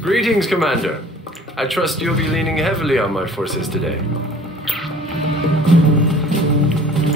Greetings, Commander. I trust you'll be leaning heavily on my forces today.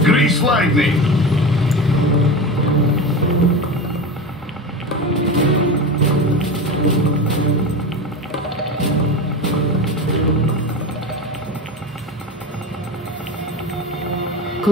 Grease lightning!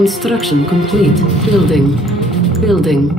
Construction complete. Building. Building.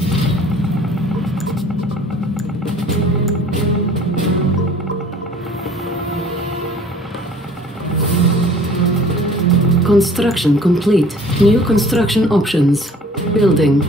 Construction complete. New construction options. Building.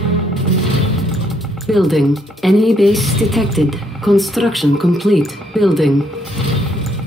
Building. Enemy base detected. Construction complete. Building.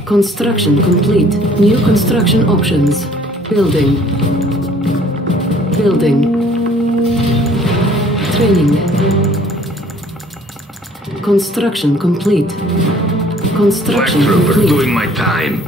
Construction complete. New construction options. Building. Building. Training. Construction complete. Construction Black Trooper complete. doing my time.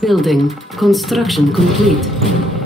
Building. Construction complete.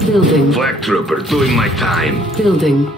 Building. Black Trooper doing my time. Building.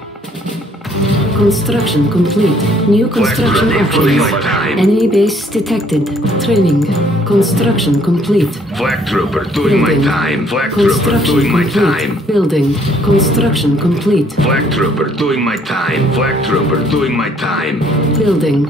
Construction complete. New construction Trooper, options. Enemy base detected. Training. Construction complete. Black Trooper doing my time. Black Trooper Construction doing my time. Building. Construction complete. Black Trooper doing my time. Black Trooper doing my time. Building.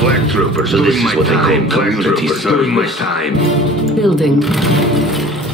Black Trooper So doing my what they call time. Black community Trooper doing my service. time. Building.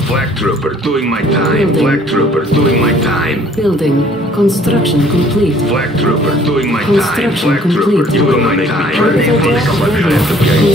Black Trooper doing my time. Building. Black Trooper doing my time. Building. Construction complete. Black Trooper doing my time. Construction Black Trooper complete. doing my make me time. turn Orbital Black drop Trooper, ready. Black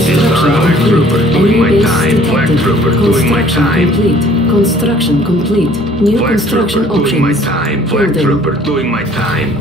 Construction Black Trooper complete. doing my time. Black. Trooper doing my Construction time. complete. Construction complete. New Black construction Trooper doing my options. time. Black Building. Trooper doing my time.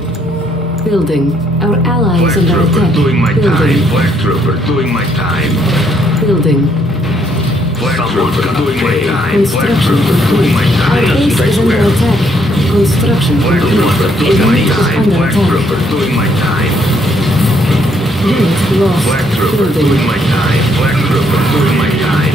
Building. Our allies Black is under Trooper attack. doing my Building. time. Black Trooper doing my time. Building. Black Someone's gonna doing my pay. time. Black Construction complete. my Our time. base is under attack. Construction Black complete. Trooper doing my Unit is time. under attack. Trooper doing my time. Unit lost. Building. doing my time. Black Trooper doing my time.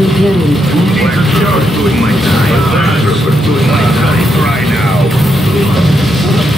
Repairing. Black Trooper doing my time. Black Trooper doing my time. Right now.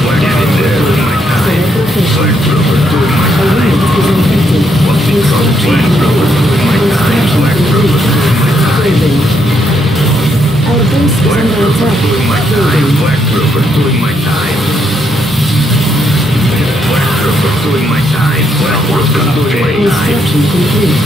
Black Trooper doing complete.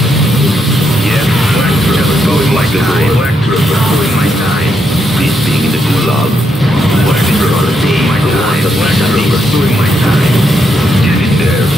Yeah, Black Trooper doing my time. Black Trooper doing my time. This being in the gulag. Black Trooper doing my time. Black Trooper doing my time. Get in there.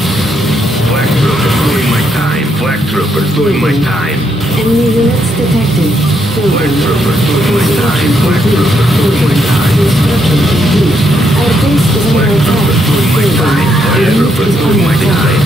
Black Trooper doing my time. Black Trooper doing my time. Enemy units detected. Black Building. Trooper doing my time. Black complete. Trooper doing my time. Construction complete. Our base is under Black attack. Trooper doing my time. Black Trooper is doing under my time.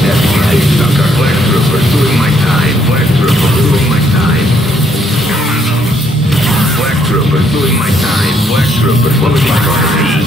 That's right, sucker. Black Trooper doing my time. Black Trooper doing my time. Trooper doing my time. Black Trooper doing my time.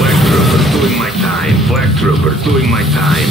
Black Trooper doing my time. Black Trooper doing my time.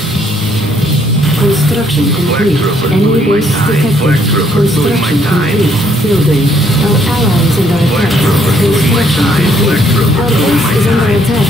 Construction complete. Trooper Enemy doing my base time. detected. Black Trooper doing my Construction complete. Building. Our ally is under attack. Trooper Construction complete. Our base is under attack.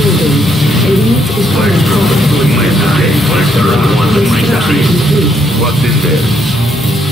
Building. A unit is under attack. doing my time. Black Trooper doing my Construction complete. What's in there?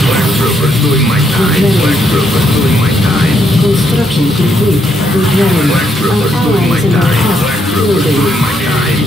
Black troopers doing my time. Black Trooper doing my time. Construction complete. Repairing. Black Trooper Our doing my time. Black Trooper Building. doing my time.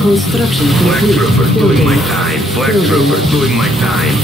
Construction Black complete. Trooper doing Building. my time. Black Building. Trooper doing my time.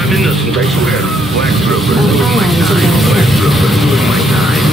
I'm innocent, I swear. Black Trooper Our doing my time. Black attack. Trooper doing my time.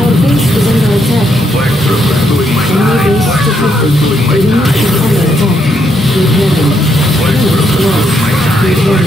Our base is under attack. Black Trooper doing my time. Black Trooper detected. doing my time. Black Trooper lost.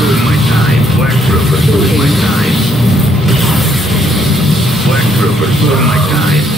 doing my time.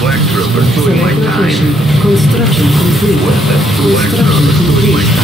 Black. Trooper doing my time. complete. What's it Construction gonna be? complete.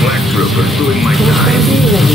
Black Trooper doing my. Construction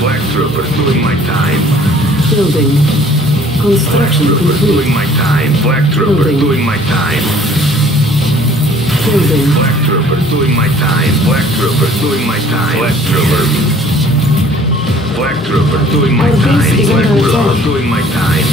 Black. Trooper doing my time. Black troopers doing. Building. Construction Troopers complete. doing my time. Black troopers Building. doing my time. Building. Black troopers doing my time. Black troopers doing my time. Black troopers. Black troopers doing my time. Black under troopers doing my time.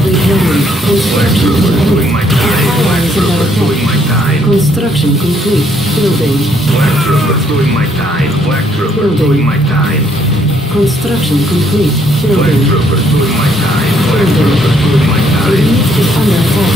Repairing. Black Construction troopers doing my time. Our Black allies under troopers doing my time. Construction complete. Building. Black troopers doing my time. Black troopers doing my time. Construction complete. Black Building. troopers doing my time. Black Building. troopers doing my A time. unit is under attack.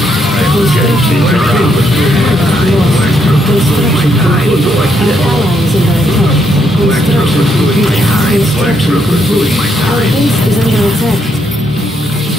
Construction complete. troopers doing my time. Black Lost. troopers doing my Construction complete. Our allies under attack. Black Construction troopers doing my complete. time. Black Construction complete. Our base is under attack.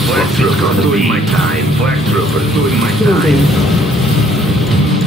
Black doing my time. Black troopers doing my Building. time.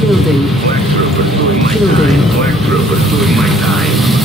Building. Black troopers doing my Building. time. Black troopers doing my time.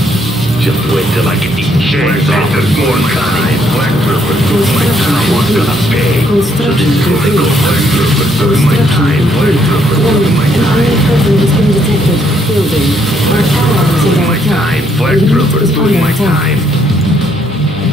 Just wait till I get these Black chains off troopers this doing morning. my time. Black troopers doing my Construction time. complete. Construction complete. Black troopers doing my Construction time. Black complete. troopers doing my time. iron curtain has been detected. Building. Our allies Doing under my attack. time. Black unit troopers is doing under my attack. time.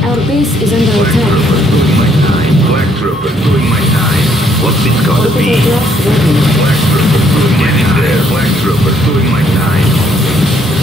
Our base is under Black attack. troopers doing my time. Black troopers doing my time. What's this gonna Orbital be? Black troopers doing my time. Black troopers doing my time.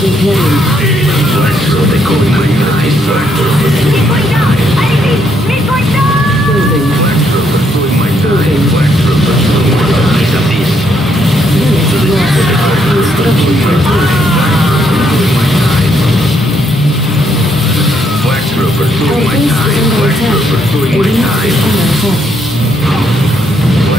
Doing my time. Black troopers doing my time. Building.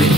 Our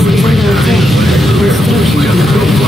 is under attack. Construction complete.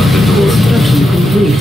Construction complete.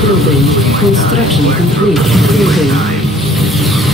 Building. Construction complete. Building.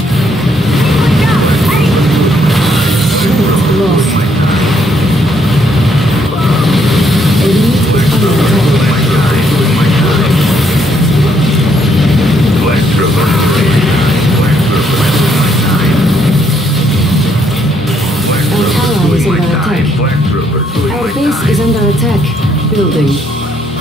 Building.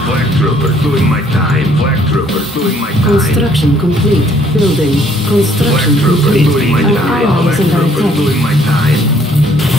Black Trooper doing my time. Black Trooper doing my time. Construction complete. Building. Black Construction Trooper complete. doing my An time. ally Black is under Trooper attack. doing my time.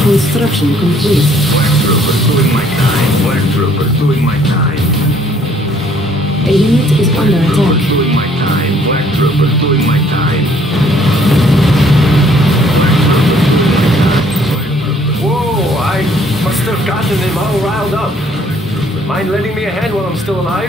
Construction complete. Black Trooper doing my time. Black Trooper doing my time. A unit is under Black Trooper attack. doing my time. Black Trooper doing my time. Black Trooper doing my time. Whoa, I must have gotten him all riled up. Mind lending me a hand while I'm still alive?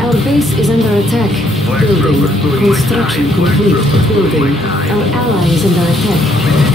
Our base is under attack. Black Building. Trooper Construction time. Complete. Trooper Building. my. Our ally is under attack.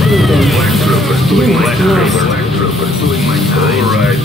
Building. Black Trooper doing my Unit lost. Black Trooper doing my time. All right.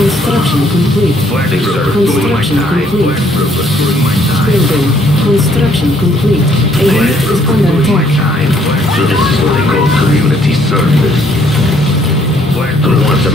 Construction complete. Black Thanks, sir. Trooper doing my Construction complete. Black Trooper doing my time. Building. Construction complete. A unit is under attack. So this is what they call community service. Black Trooper wants a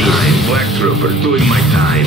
time. Black Trooper doing my time.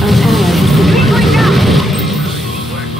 Our.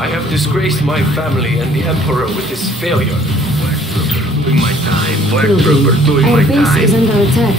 I have disgraced my family and the Emperor with this failure. Black Trooper doing my time. Black Trooper doing Our my base is time. under attack.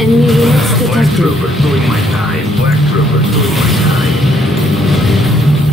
Enemy units Black detected. Trooper doing my time. Black Trooper doing my time.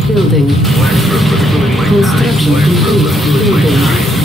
Building. Black Trooper doing my time. Construction complete. Building.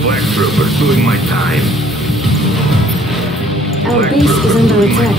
Black Trooper doing my time. Our base is under attack.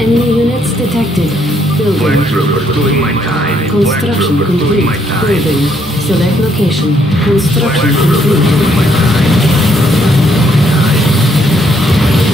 Enemy units detected. Building. Construction complete. Building. Select location. Construction complete.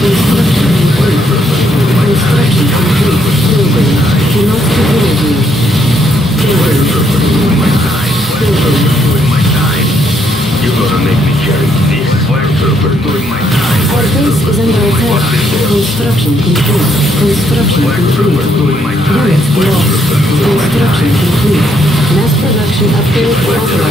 Construction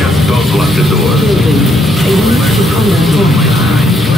Just don't lock the door. Building. A unit is under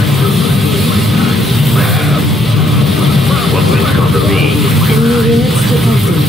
What's? Enemy units detected.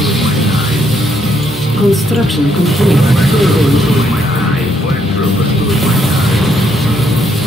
Construction complete. Building.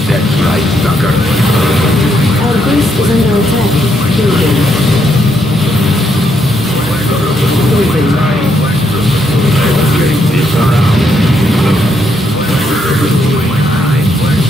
That's right, sucker. Our base is under attack. Building. Building. Time. Getting this around.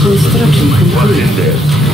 Construction What's complete. in there?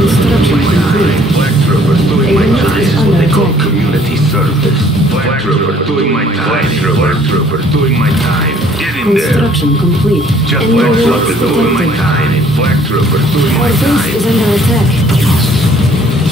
Construction time. complete. Black Trooper doing my A unit So time. this is is what they call community service. Black Trooper doing my time. Black Trooper. Doing my time. Get in there. Construction complete. Just Enemy let's lock units the door. Doing my detected. time. Black Trooper doing Our my base is under attack.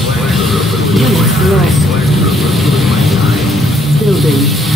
Black Trooper doing my time. Black Trooper doing my time. Building.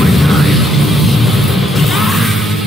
My time.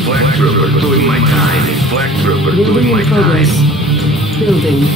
Black Trooper doing my time. Black Trooper doing my progress. time. Building.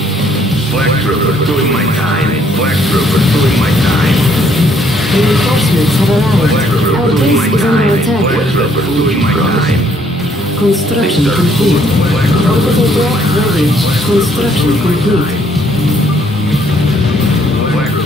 Black Trooper doing my time. Black Trooper doing my time. Reinforcements have arrived. Our base is under attack. Black Trooper doing my time. Construction complete. Orbital drop ready. Construction complete.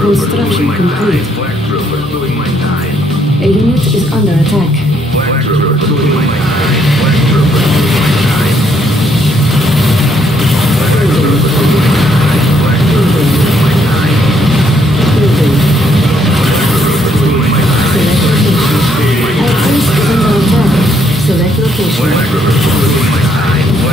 Construction doing my time. complete. A unit is under attack.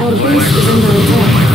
Our base is under attack.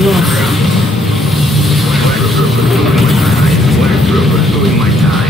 Lost. Black trooper my time.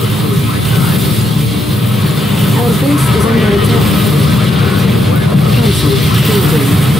Our base is under attack. Cancel building.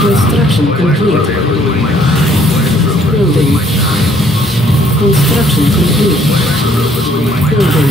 Construction complete. Building. Construction complete. Building.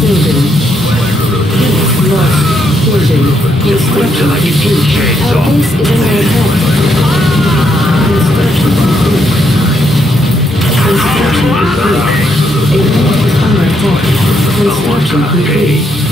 Building. Units lost. Building. Construction complete. Our base is under attack. Construction complete. Construction complete. A unit is under attack. Construction complete.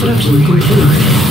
Certainly comply.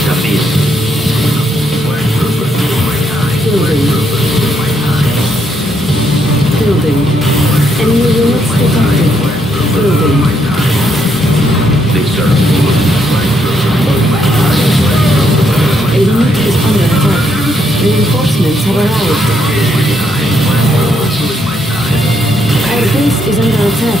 base is under attack.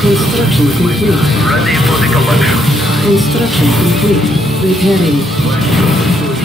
Construction complete. Ready for the commander. Construction complete. Repairing.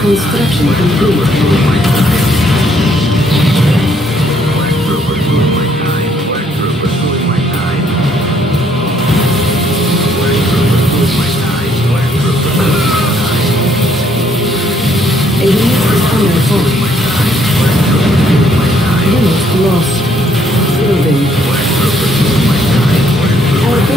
Construction complete.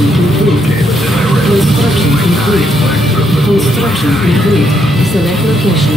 Construction complete. Construction complete. Construction complete. Select location.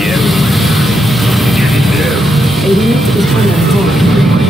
Yes. Unit is under attack.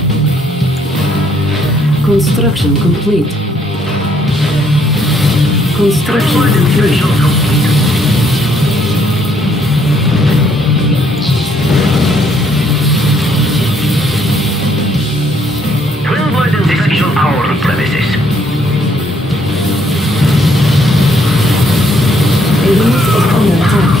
Release is under attack.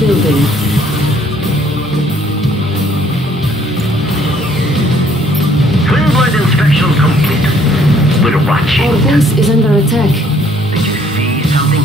building. Twin-blade inspection complete. We're watching. Our base is under attack. Did you see something?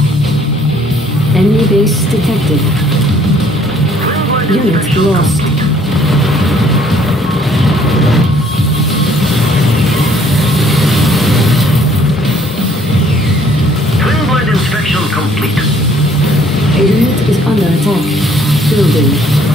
Enemy base detected.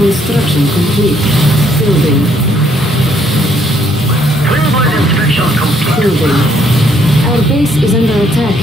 Construction complete. Building. Clearboard inspection complete. Building. Our base is under attack.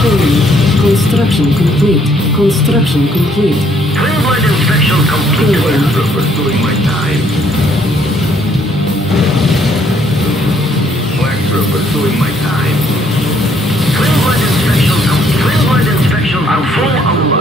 Building. Construction complete. Construction complete. Clearboard inspection complete. Building. my time. Black troopers my time. Clearboard inspection complete. Inspection. I'm full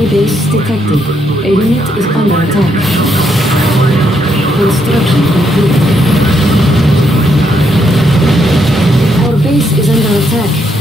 enemy base detected. A unit is under attack. Construction complete. Our base is under attack.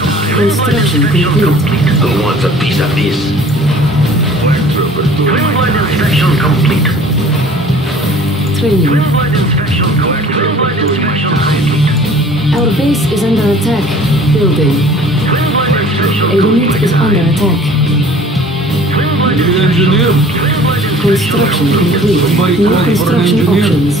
Construction complete. New construction options.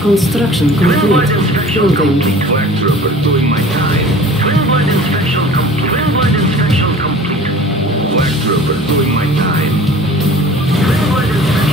Construction complete. Building.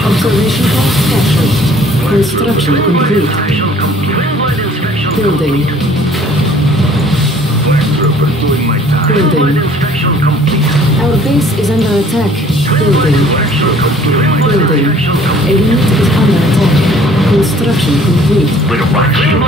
Observation post captured. Construction complete. Building. Building. Our base is under attack. Building. Building. Unit is under attack. Construction complete. We're watching.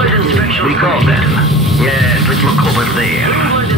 We call them. Yes, let's look over there.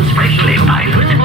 Especially pilot.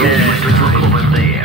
Yes, let's look over there.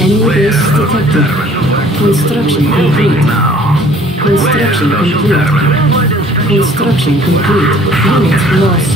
Enemy base detected. Construction complete. Construction complete. Construction complete. Unit lost.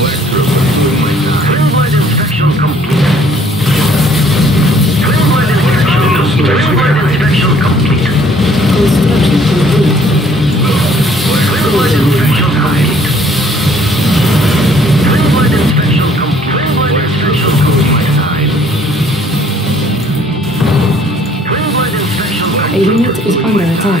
A unit is under attack.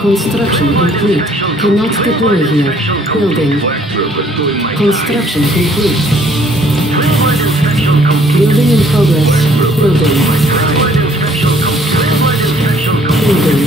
Construction complete. Cannot deploy here. Building. Construction complete. Building in progress. Building. Building.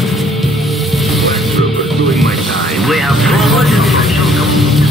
We have forward inspection complete.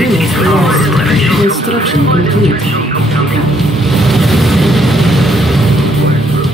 Unit lost. Construction complete.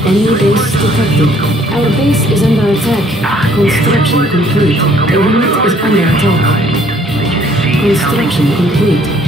Enemy base detected. Our base is under attack. Construction complete. The unit is under attack. Construction complete.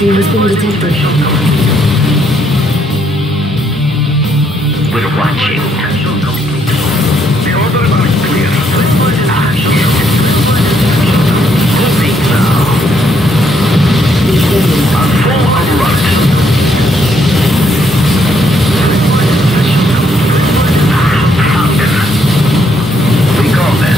frequency was all detected.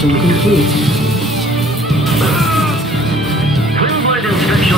Construction complete. Greenwood complete.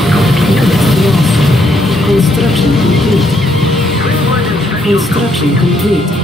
Construction complete. Construction complete.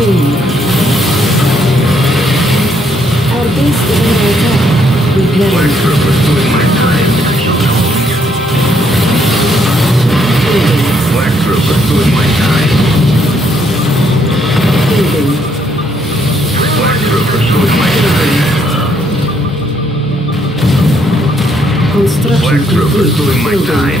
doing my time,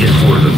complete.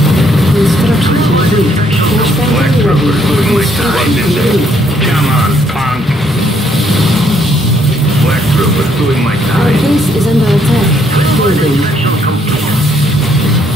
Black trucker's doing my time. Come on, punk. Black doing my time. Our base is under attack. Building.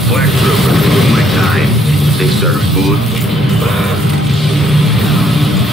Black trucker's doing my time. They serve food.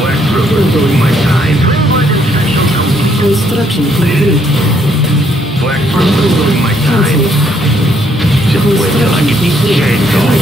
Black trucker's doing my time. Construction complete. Black trucker's doing my time ship with till I get these chains off.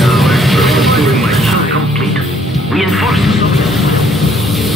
Now after doing my mission complete, reinforcements.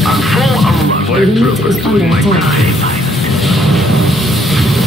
I'm full of luck. Flak troopers doing my time.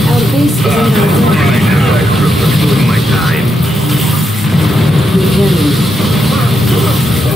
Our base is under attack. Flak troopers doing my time.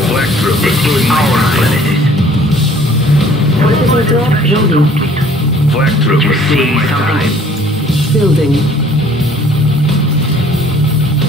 Black is doing my time. Weapons are dropped. Building. Flak troopers doing my time. Building.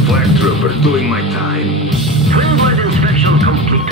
Flak trooper doing my time. Twin blade inspection complete.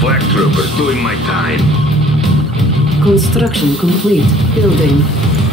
Flak trooper doing my time. Construction complete. Building.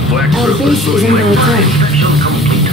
Flag Our trooper base is doing my under time. attack. Inspection complete.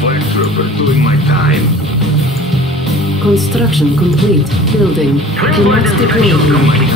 Flak trooper doing my time. Construction complete. Building. Twin Cannot blade inspection complete.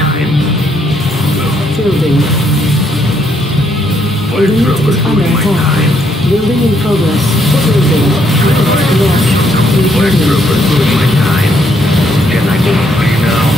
Building. Flag Unit trooper is under doing my attack. time. Building in progress. Building. Flag Rebuilding. my time. Can I go free now?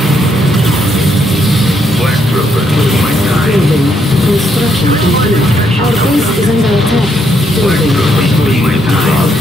Trooper doing my time. Building. Construction complete. Our base is under attack. Building. trooper doing my time.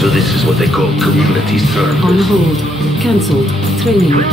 So this is what they call community service. On hold. Cancelled. Training.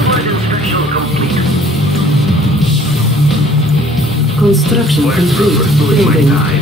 Construction complete. trooper doing my Building.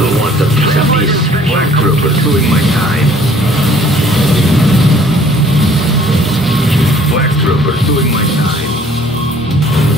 Who wants a piece? Flak trooper doing my time. Flak trooper doing my time.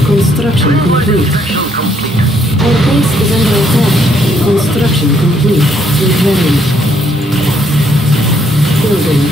Construction complete. complete. Our base is under attack. Construction complete. Repairing. Building.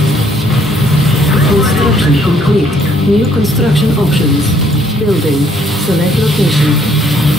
Construction complete. New construction options. Building. Select location.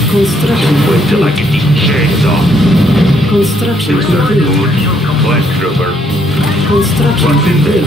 Construction Wait till I get these chains off. Construction complete. Construction complete.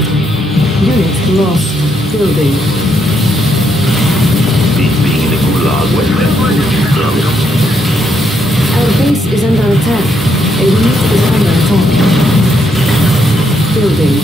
Unit lost. Building. Beat being in the gulag when Our base is under attack. A unit is under attack. Building.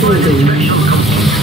Building.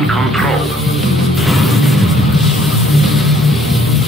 In control.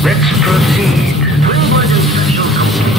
Let's proceed. Twin blade inspection complete.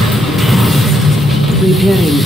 Repairing.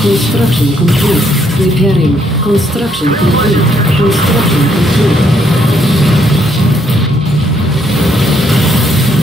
Construction complete. Repairing. Construction complete. Construction complete.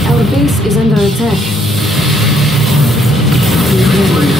Our base is under attack. Repairing.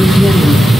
Repairing.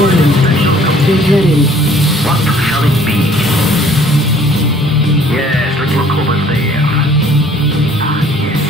Repairing. Repairing. What shall it be? Yes, let's look over there. Ah, yes.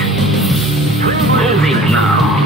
Moving now.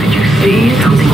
Did you see something?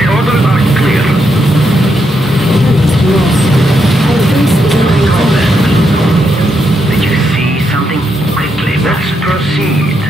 The orders are clear. Is Did you see something? Quickly, let's proceed.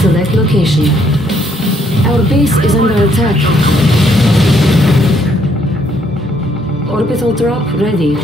Select location. Our base is under attack. Orbital drop ready.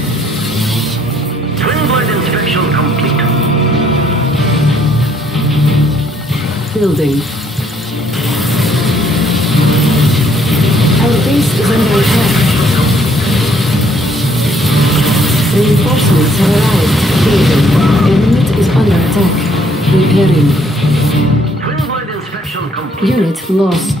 Unit lost.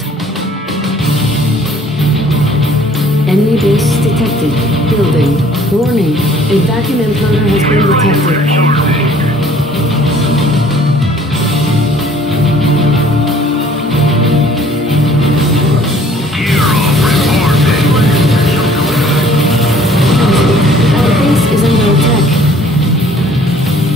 Enemy base detected. Building. Warning. A vacuum imploder has been detected.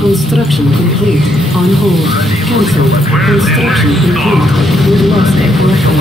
Construction complete. On hold. Cancelled. Construction complete. We've lost Echo Echo.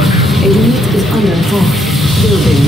A unit is under attack. Building.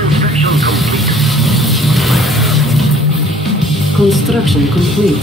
Inspection complete. Construction complete.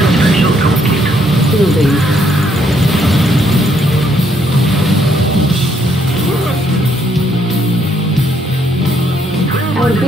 Inspection complete. Building.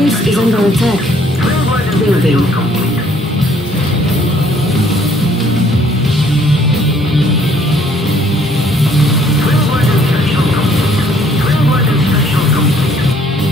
Attack. Building.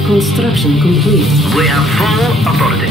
Construction complete. We have full authority.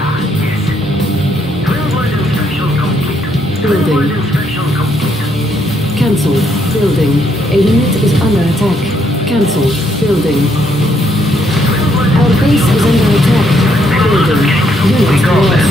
Ah, yes. Twin-blade inspection complete. Building. Cancel. Building. A unit is under attack. Cancel. Building. Base is under attack. Building. We Unit go lost. then.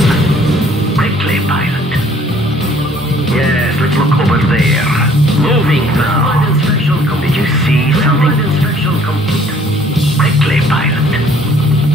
Quickly, pilot. Yes, let's look over there. Moving now. Did you see something? Quickly, pilot.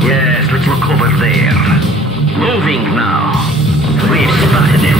Yes, let's look over there. Moving now. We've spotted him.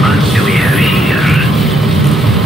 What do we have here?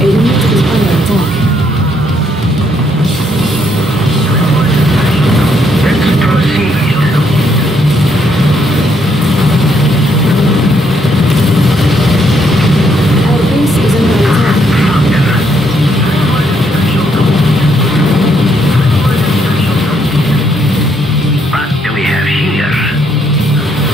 A unit is under attack.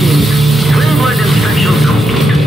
Twin inspection complete.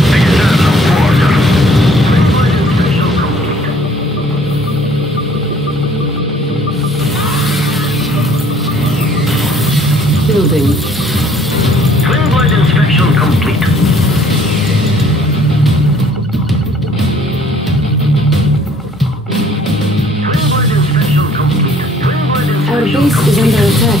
Our base is under attack.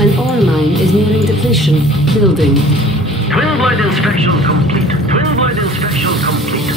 An ore mine is nearing depletion. Building. Twin blade inspection complete. Twin blade inspection complete.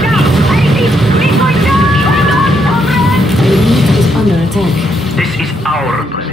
Down! Ladies, we're going down! Hold on, comrades! A unit is under attack. This is our premises.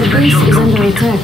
Our base is under attack.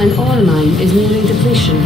An ore mine is nearing depletion.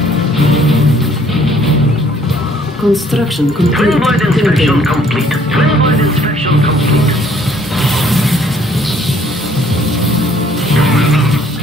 Construction complete. Twin inspection complete. Twin inspection complete.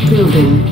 Building.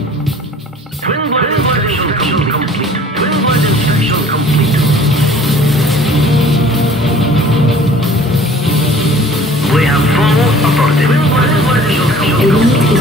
We have full authority.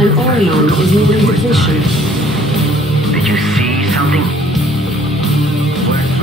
An Orion is near nearing completion. Did you see something?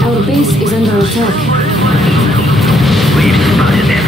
Our base is under attack. We've spotted them.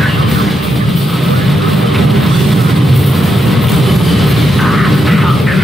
Ah, fuck them.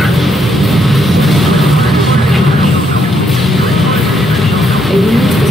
A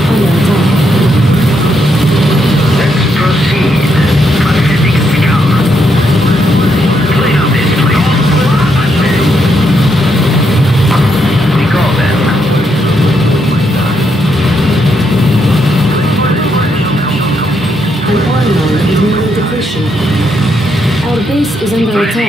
Okay.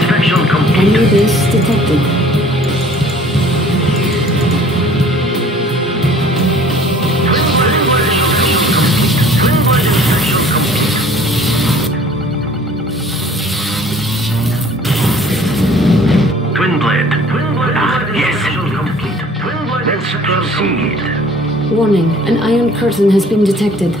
Iron has been detected. Did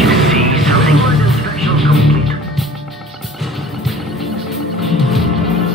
you see something?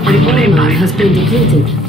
An ore has been depleted.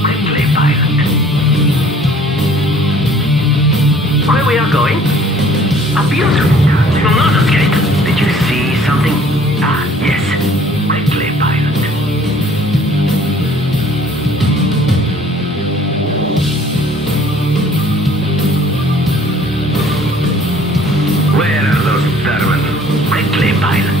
Those vermin? Quickly, pilot.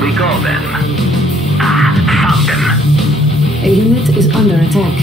We go then. Ah, found them. A unit is under attack.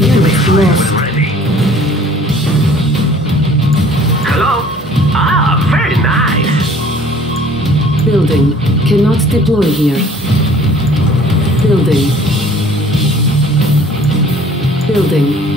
Unit lost. Hello? Ah, very nice. Building. Cannot deploy here. Building. Building.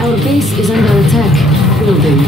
Our base is under attack. Building.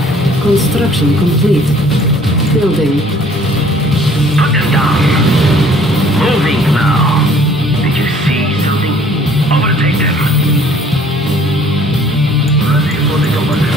Construction complete. Building. Put them down. Moving now. Did you see something? Overtake them. Ready for the commander.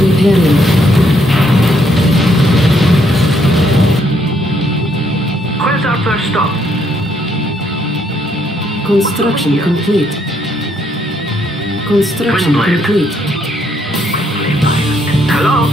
Repairing. Construction complete. Construction complete. Hello?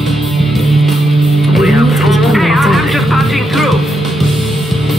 We have full... Hey, I'm just passing through.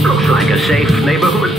Looks like a safe neighborhood.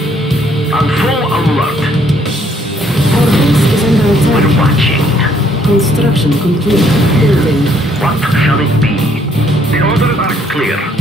On full alert. Our base is under attack. We're watching. Construction complete. Building. What shall it be? The orders are clear.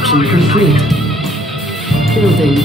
Construction complete. Building.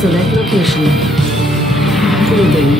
Select location. Building.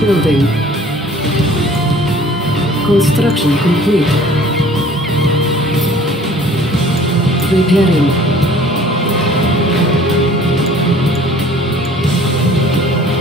Building. Construction complete. Repairing.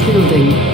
Building.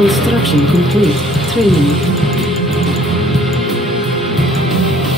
Construction complete. Training.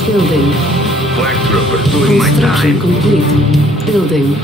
Building. Flak Trooper, doing my time. Construction complete. Building.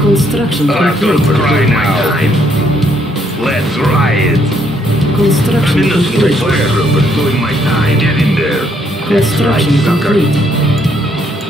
Construction Black complete. Trooper, doing my time. Let's riot. Construction Innocent complete. Flak Trooper, doing my time. Get in there. That's right, Construction complete.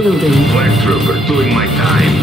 Building. Flak Trooper, doing my time.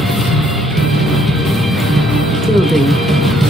Building.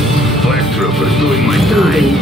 Flak Trooper, doing my time.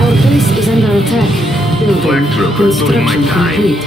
Our base is under attack. Building. Flak Trooper, doing my Construction time. complete.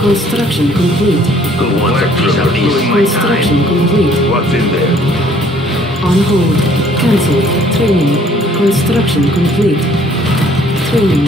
Construction complete. Who wants a piece of this? Construction time. complete. What's in there? On hold. Cancelled. Training. Construction complete. Training.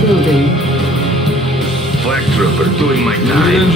Building. Flak Trooper, doing my time.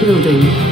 Building.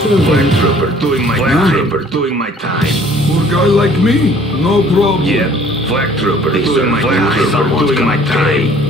Flak Trooper doing my Flak Trooper doing my time. For a guy like me, no problem. Yeah, Flak Trooper doing my Flak Trooper doing my time.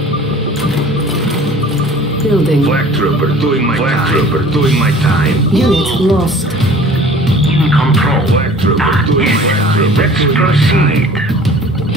Building. Flak Trooper doing my Flak Trooper doing my time. Unit lost. In control. Flak Trooper Ah, doing yes. my time. Let's proceed.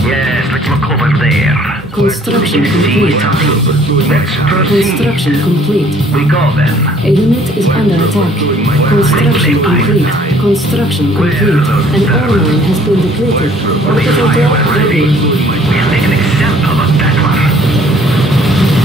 Yes, let's look over there. Construction complete. Construction complete. A unit is under attack. Construction complete. Construction complete. An ore mine has been depleted. Orbital drop ready. We'll make an example of that one.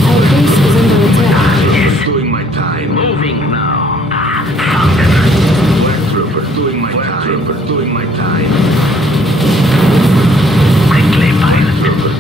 Our base is under attack. Yes. Doing my time. Moving now. Ah, Found Trooper doing my Flak Trooper doing my time.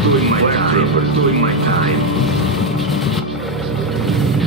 Quickly, pilot. Trooper doing my Flak Trooper doing my time.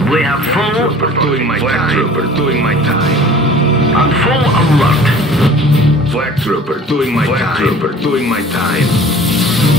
We have full Trooper doing my Flak Trooper doing my time. on full alert. Flak Trooper doing my Flak Trooper doing my time.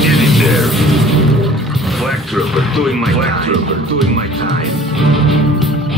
Get in there. Flak Trooper doing my Flak Trooper doing my time.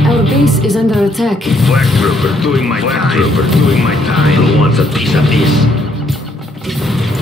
Our base is under attack. Flak Trooper doing my Flak Trooper doing my time. Who wants a piece of this?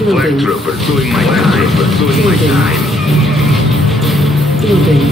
Black Building. Trooper doing my Flak Trooper doing my time. Building.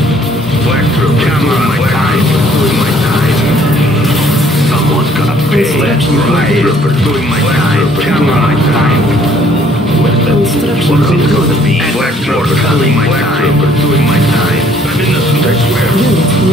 Flak Trooper doing my time. Doing my time. Someone's gonna pay. Black. Trooper doing my time. Doing my time. What's it gonna be? Flak Trooper doing my Flak Trooper doing my time. I'm innocent, I swear.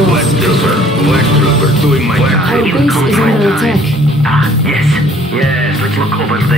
Black. Trooper, Flak Trooper doing my Our time. base is under attack. Ah, yes. Yes, let's look over there.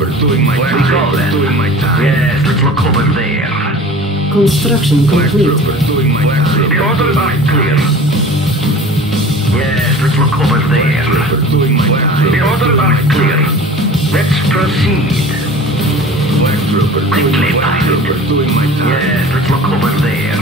Black doing my Black time. Trooper Doing my time. Yes, let's look over there. Construction Black complete. Trooper doing my Black The Trooper. orders are clear. Yes, let's look over there. Trooper doing my time. The orders are clear. Let's proceed. Flak Trooper Quickly, Black pilot. Trooper doing my time. Yes, let's look over there.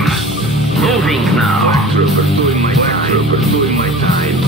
Moving now. Flak Trooper doing my Flak Trooper doing my time.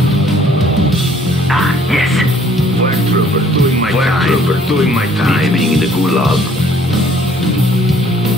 Ah, yes. Flak Trooper doing my Flak Trooper doing my time. being in the gulag.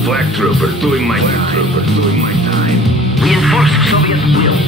Flak Trooper doing my Flak Trooper doing my time. Reinforce Soviet will.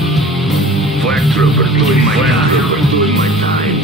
Flak Trooper doing my Flak Trooper doing my time.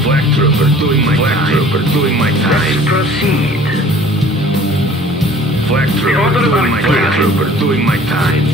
Flak Trooper doing my Flak Trooper doing my Let's proceed. Flak Trooper order doing my clear. Flak Trooper doing my time.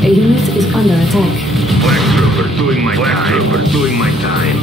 A unit is under attack. Black Trooper doing my Flak Trooper doing my time.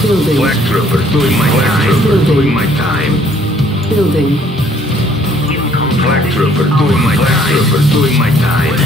Building. Flak Trooper doing my Flak Trooper doing my time. Building. Flak Trooper doing my Flak Trooper doing my time.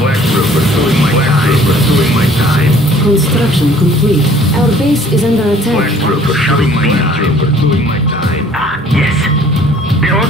Flak Trooper doing my Flak Trooper doing my time. Construction complete. Our base is under Black attack. Trooper doing my Flak Trooper doing my time. Ah, yes.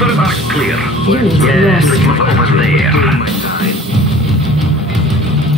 The orders are clear. Yes, let's lost. look over there. Doing my time.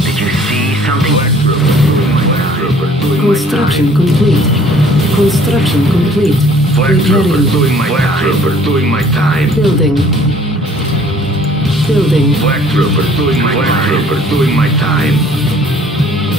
Did you see something? Flak Trooper doing my Flak Trooper doing my time. Construction complete. Construction complete. Flak Trooper Repairing. doing my Flak Trooper doing my time. Building. Building. Flak Trooper doing my Flak Trooper doing my time.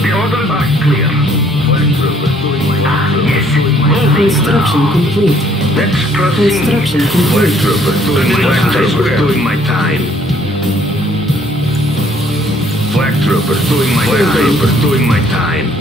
The orders are clear. Flak Trooper doing my ah, Flak Trooper Yes. doing my time. Construction complete. Let's proceed. Construction complete. Flak Trooper doing my time. Flak Trooper doing my Flak Trooper doing my time.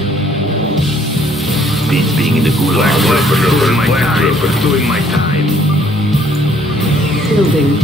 Beats being in the gulag. Flak Trooper doing my Flak Trooper doing my time. Building.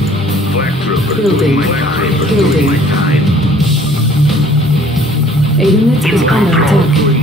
Flak Trooper doing my Trooper Building. doing my time. Is under attack.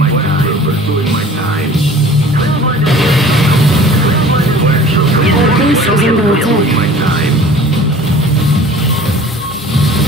Base is under attack.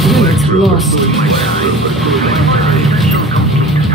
Unit lost.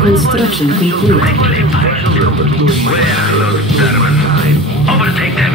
Construction complete. Overtake them.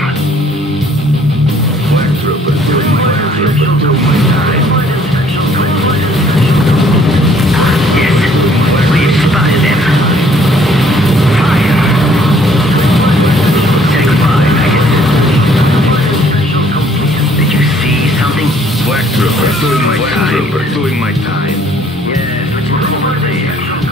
Doing my time. Doing my time.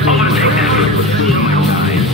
I want to take that. My time.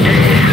Yeah.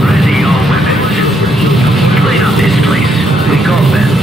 Ready weapons. Clean up this place. We them.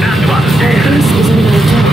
That's is another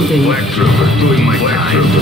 Building. Flak troopers doing my flak troopers.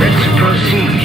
Let's proceed.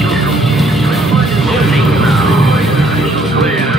Moving now. Where?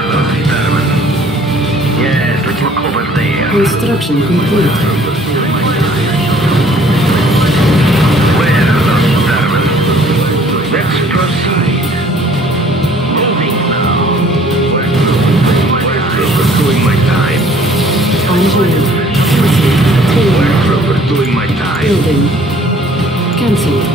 Yes, let's look over there. Construction complete.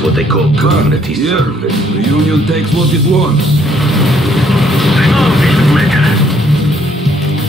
Is what they call community service. The Union takes what it wants. Remove this litter.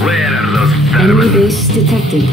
Where are those Enemy base detected.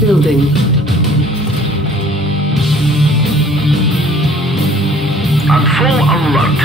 Building. On full alert.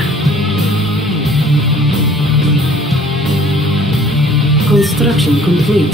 Construction complete.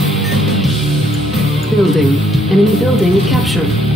Building. Enemy building captured.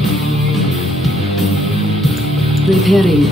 Repairing.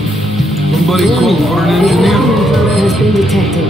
Somebody call for an The engineer. imploder has been detected.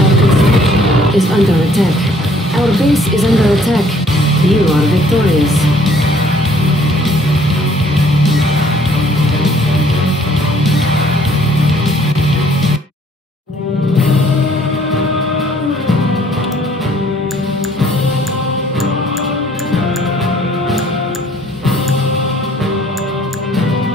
Our construction is under attack. Our base is under attack. You are victorious.